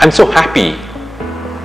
I'm so happy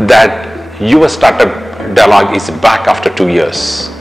that your startup dialogue is back after two years.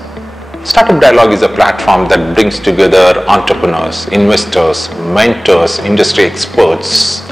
Startup Dialogue is a platform that brings together entrepreneurs, investors, mentors, industry experts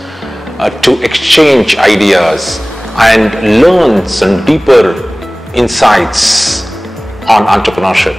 uh, to exchange ideas and learn some deeper insights on entrepreneurship.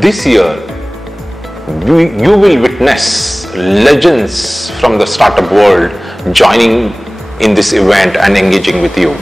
This year, we, you will witness legends from the startup world joining in this event and engaging with you.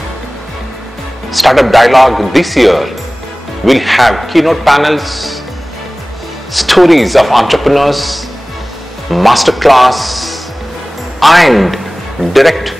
Startup Dialogue this year will have keynote panels, stories of entrepreneurs, masterclass and direct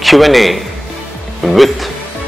Q&A with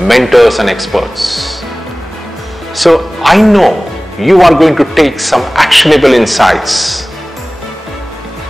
mentors and experts. So I know you are going to take some actionable insights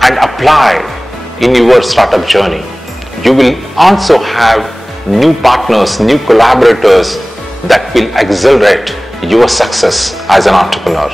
and apply in your startup journey. You will also have new partners, new collaborators that will accelerate your success as an entrepreneur.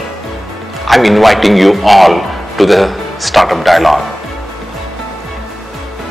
I'm inviting you all to the Startup Dialogue.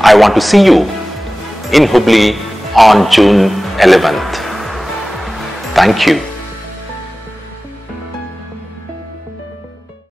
I want to see you in Hubli on June 11th. Thank you.